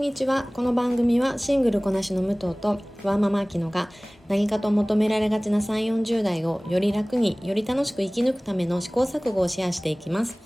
んにちは。この番組はシングルこなしの武藤とワーママアキノが何かと求められがちな3 4 0代をより楽により楽しく生き抜くための試行錯誤をシェアしていきます。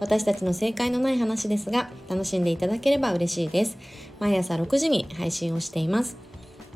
私たちの正解のない話ですが楽しんでいただければ嬉しいです。毎朝6時に配信をしています。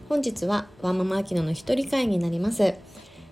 本日はワーママアキノの一人会になります。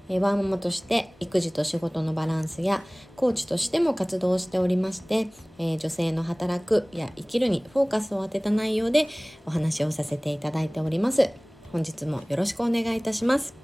ワーママとして育児と仕事のバランスやコーチとしても活動しておりまして、え女性の働くや生きるにフォーカスを当てた内容でお話をさせていただいております。本日もよろしくお願いいたします、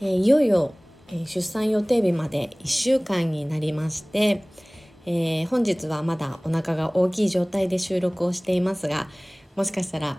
えいよいよ、え出産予定日まで1週間になりまして、えー、本日はまだお腹が大きい状態で収録をしていますがもしかしたら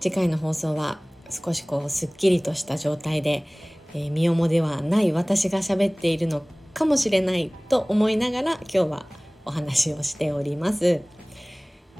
次回の放送は少しこうすっきりとした状態でえー、身重ではない私が喋っているのかもしれないと思いながら今日はお話をしております。え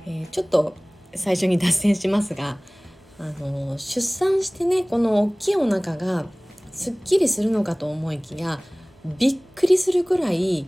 ー、ちょっと最初に脱線しますが、あの出産してねこの大きいお腹がすっきりするのかと思いきやびっくりするくらい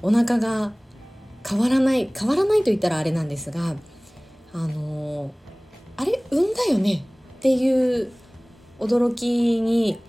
お腹が変わらない変わらないと言ったらあれなんですがあのあれ産んだよねっていう驚きに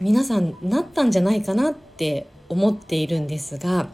皆さんなったんじゃないかなって思っているんですが、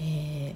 えー、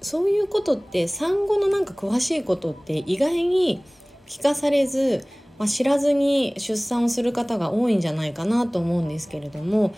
そういうことって産後のなんか詳しいことって意外に聞かされず、まあ、知らずに出産をする方が多いんじゃないかなと思うんですけれども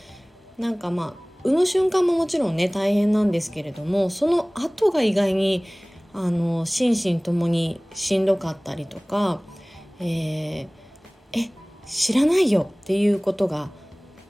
なんかまあ産む瞬間ももちろんね大変なんですけれどもその後が意外にあの心身ともにしんどかったりとか、えー、知らないよっていうことが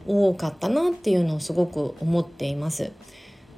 多かったなっていうのをすごく思っています。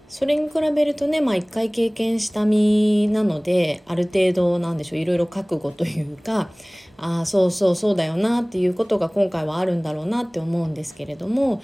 それに比べるとね、まあ、一回経験した身なのである程度なんでしょういろいろ覚悟というかああそうそうそうだよなっていうことが今回はあるんだろうなって思うんですけれども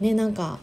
ねなんか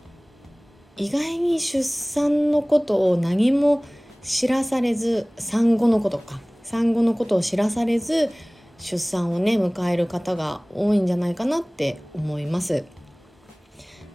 意外に出産のことを何も知らされず産後のことか産後のことを知らされず出産をね迎える方が多いんじゃないかなって思います。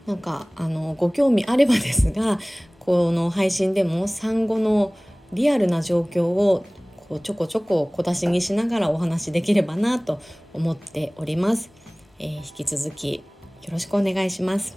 なんかあのご興味あればですが この配信でも産後のリアルな状況をこうちょこちょこ小出しにしながらお話できればなと思っております。えー、引き続きよろしくお願いします。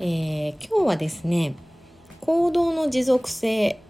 えー、今日はですね行動の持続性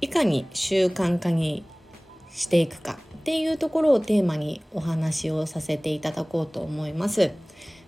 いかに習慣化にしていくかっていうところをテーマにお話をさせていただこうと思います。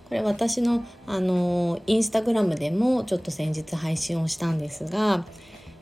これ私のあのインスタグラムでもちょっと先日配信をしたんですが、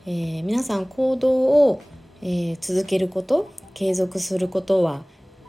えー、皆さん行動を、えー、続けること継続することは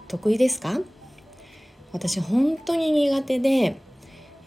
得意ですか？私本当に苦手で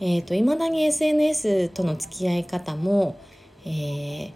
えーと、未だに SNS との付き合い方も、えー、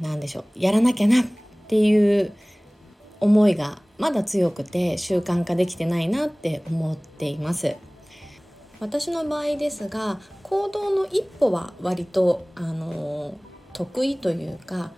何でしょうやらなきゃなっていう思いがまだ強くて習慣化できてないなって思っています。私の場合ですが行動の一歩は割とあの得意というか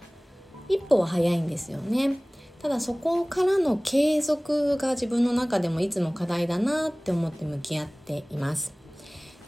一歩は早いんですよね。ただそこからの継続が自分の中でもいつも課題だなって思って向き合っています。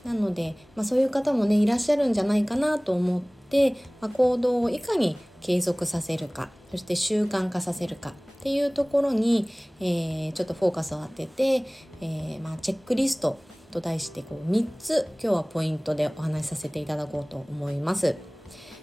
なので、まあ、そういう方もねいらっしゃるんじゃないかなと思って、まあ、行動をいかに継続させるかそして習慣化させるかっていうところに、えー、ちょっとフォーカスを当てて、えー、まあ、チェックリストと題してこう3つ今日はポイントでお話しさせていただこうと思います。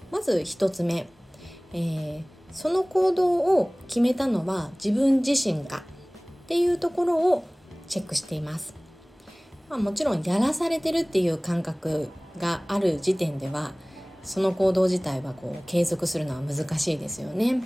まず1つ目、えー、その行動を決めたのは自分自身かっていうところをチェックしています。まあ、もちろんやらされてるっていう感覚がある時点ではその行動自体はこう継続するのは難しいですよね。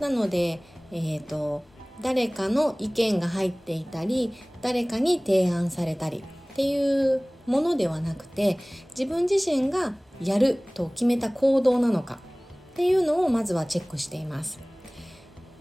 なので、えーと、誰かの意見が入っていたり誰かに提案されたりっていうものではなくて自分自身がやると決めた行動なのかっていうのをまずはチェックしています。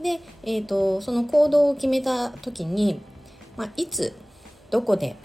で、えーと、その行動を決めた時に、まあ、いつどこで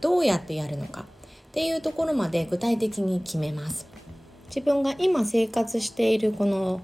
どうやってやるのかっていうところまで具体的に決めます。自分が今生活しているこの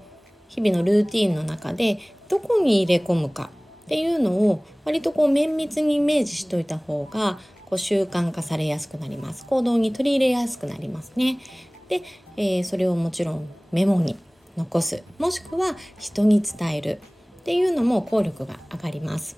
日々のルーティンの中でどこに入れ込むかっていうのを割とこう綿密にイメージしといた方がこう習慣化されやすくなります。行動に取り入れやすくなりますね。で、えー、それをもちろんメモに残す。もしくは人に伝えるっていうのも効力が上がります。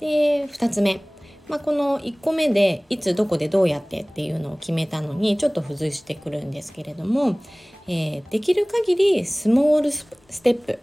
で2つ目、まあ、この1個目でいつどこでどうやってっていうのを決めたのにちょっと付随してくるんですけれども、えー、できる限りスモールステップ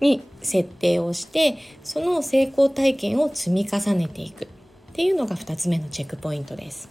に設定をしてその成功体験を積み重ねていくっていうのが2つ目のチェックポイントです。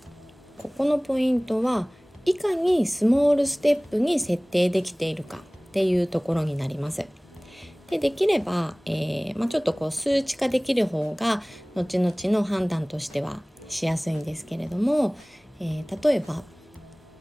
ここのポイントはいかにスモールステップに設定できているかっていうところになります。でできれば、えー、まあ、ちょっとこう数値化できる方が後々の判断としてはしやすいんですけれども、えー、例えば、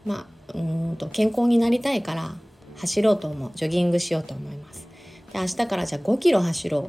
まあ、うんと健康になりたいから走ろうと思うジョギングしようと思います。で明日からじゃあ5キロ走ろうっ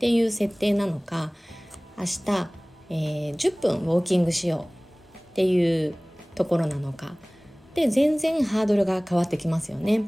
ていう設定なのか明日、えー、10分ウォーキングしようっていうところなのかで全然ハードルが変わってきますよね。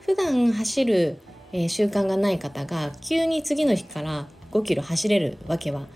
普段走るえー、習慣がない方が急に次の日から5キロ走れるわけは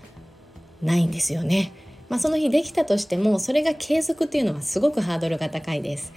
ないんですよね。まあ、その日できたとしてもそれが継続っていうのはすごくハードルが高いです。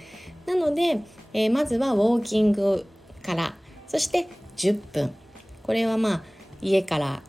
なので、えー、まずはウォーキングからそして10分これはまあ家から、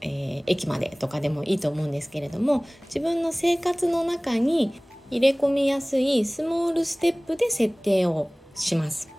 えー、駅までとかでもいいと思うんですけれども自分の生活の中に入れ込みやすいスモールステップで設定をします。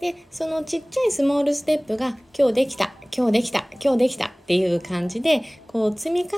でそのちっちゃいスモールステップが今日できた今日できた今日できたっていう感じでこう積み重ね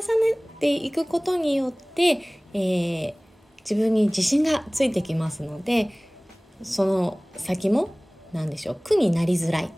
ていくことによって、えー、自分に自信がついてきますのでその先も何でしょう苦になりづらい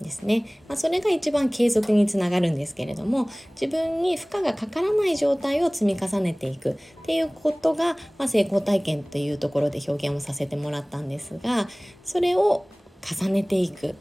ですね、まあ、それが一番継続につながるんですけれども自分に負荷がかからない状態を積み重ねていくっていうことが、まあ、成功体験というところで表現をさせてもらったんですがそれを重ねていくっ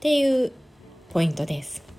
ていうポイントです。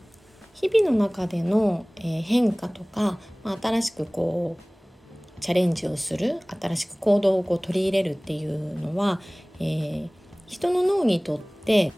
日々の中での、え変化とか、ま、新しくこうチャレンジをする新しく行動をこう取り入れるっていうのは、えー、人の脳にとって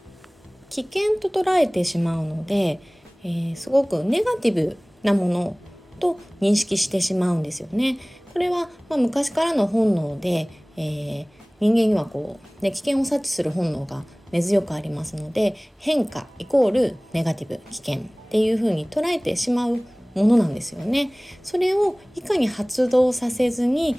危険と捉えてしまうので、えー、すごくネガティブなものと認識してしまうんですよね。これは、ま、昔からの本能で、えー、人間にはこう、ね、危険を察知する本能が根強くありますので変化イコールネガティブ危険っていうふうに捉えてしまうものなんですよね。それをいかに発動させずに、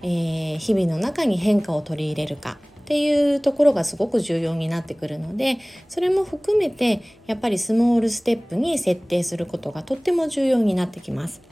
えー、日々の中に変化を取り入れるかっていうところがすごく重要になってくるのでそれも含めてやっぱりスモールステップに設定することがとっても重要になってきます。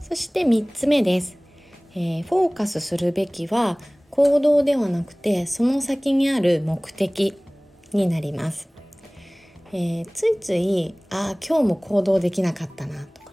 そして3つ目です。えー、フォーカスするべきは行動ではなくてその先にある目的になります。えー、ついついああ今日も行動できなかったなとか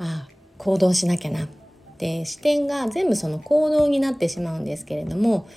ああ行動しなきゃなって視点が全部その行動になってしまうんですけれども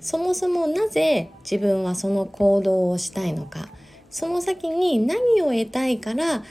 そもそもなぜ自分はその行動をしたいのかその先に何を得たいから、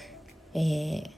えー、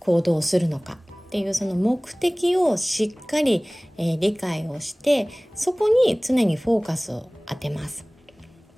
行動するのかっていうその目的をしっかり、えー、理解をしてそこに常にフォーカスを当てます。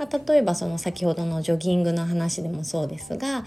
まあ、例えばその先ほどのジョギングの話でもそうですが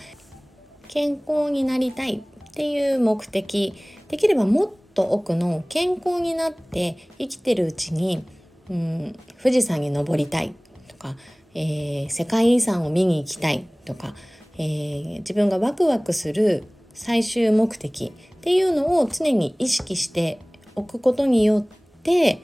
健康になりたいっていう目的できればもっと奥の健康になって生きてるうちに、うん、富士山に登りたいとか、えー、世界遺産を見に行きたいとか、えー、自分がワクワクする最終目的っていうのを常に意識しておくことによって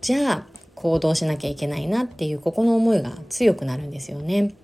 じゃあ行動しなきゃいけないなっていうここの思いが強くなるんですよね。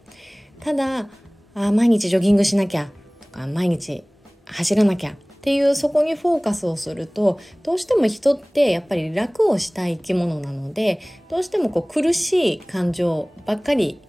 ただあ毎日ジョギングしなきゃとか毎日走らなきゃっていうそこにフォーカスをするとどうしても人ってやっぱり楽をしたい生き物なのでどうしてもこう苦しい感情ばっかり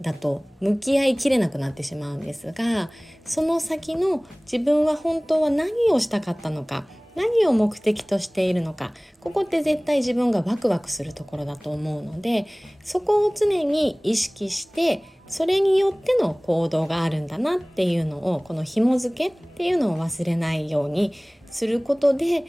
だと向き合いきれなくなってしまうんですがその先の自分は本当は何をしたかったのか何を目的としているのかここって絶対自分がワクワクするところだと思うのでそこを常に意識してそれによっての行動があるんだなっていうのをこの紐付けっていうのを忘れないようにすることで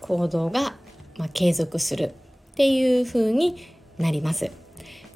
行動がま継続するっていう風になります。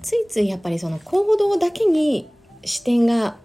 ついついやっぱりその行動だけに視点が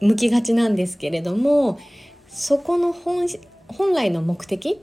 向きがちなんですけれどもそこの本本来の目的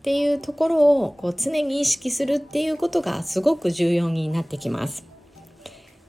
っていうところをこう常に意識するっていうことがすごく重要になってきます。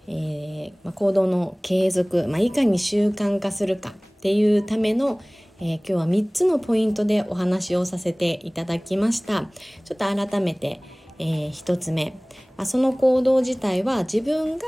えー、まあ、行動の継続、まあ、いかに習慣化するかっていうための、えー、今日は3つのポイントでお話をさせていただきました。ちょっと改めて、えー、1つ目、まあ、その行動自体は自分が、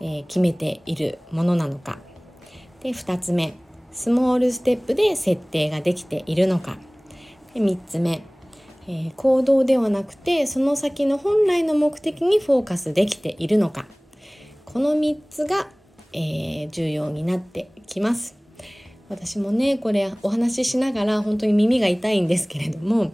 え決めているものなのか。で2つ目。スモールステップで設定ができているのか。3つ目、えー、行動ではなくてその先の本来の目的にフォーカスできているのか。この3つが、えー、重要になってきます。私もねこれお話ししながら本当に耳が痛いんですけれども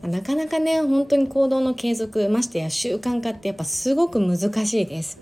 なかなかね本当に行動の継続ましてや習慣化ってやっぱすごく難しいです。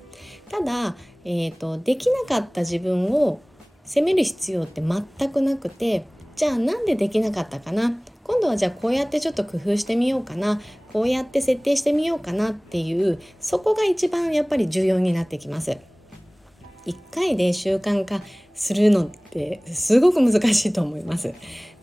ただ、えーとできなかった自分を責める必要って全くなくてじゃあなんでできなかったかな？今度はじゃあこうやってちょっと工夫してみようかなこうやって設定してみようかなっていうそこが一番やっぱり重要になってきます。1回で習慣化するのってすごく難しいと思います。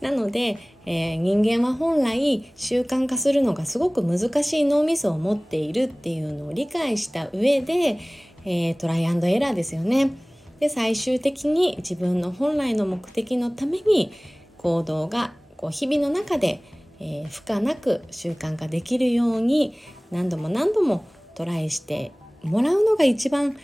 なので、えー、人間は本来習慣化するのがすごく難しい脳みそを持っているっていうのを理解した上で、えー、トライアンドエラーですよね。で最終的に自分の本来の目的のために行動がこう日々の中で、えー、負荷なく習慣化できるように何度も何度もトライしてもらうのが一番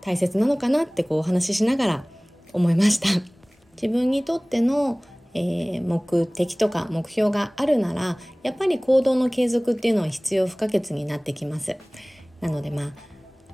大切なのかなってこうお話ししながら思いました。自分にとってのえー、目的とか目標があるならやっぱり行動の継続っていうのは必要不可欠になってきますなのでまあ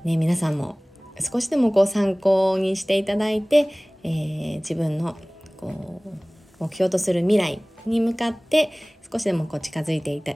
ね皆さんも少しでもこう参考にしていただいて、えー、自分のこう目標とする未来に向かって少しでもこう近づいていた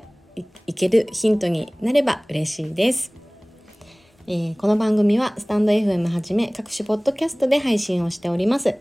いけるヒントになれば嬉しいです。えー、この番組はスタンド FM はじめ各種ポッドキャストで配信をしております。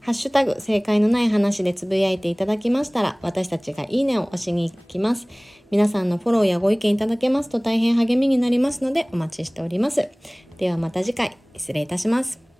ハッシュタグ正解のない話でつぶやいていただきましたら私たちがいいねを押しに行きます。皆さんのフォローやご意見いただけますと大変励みになりますのでお待ちしております。ではまた次回失礼いたします。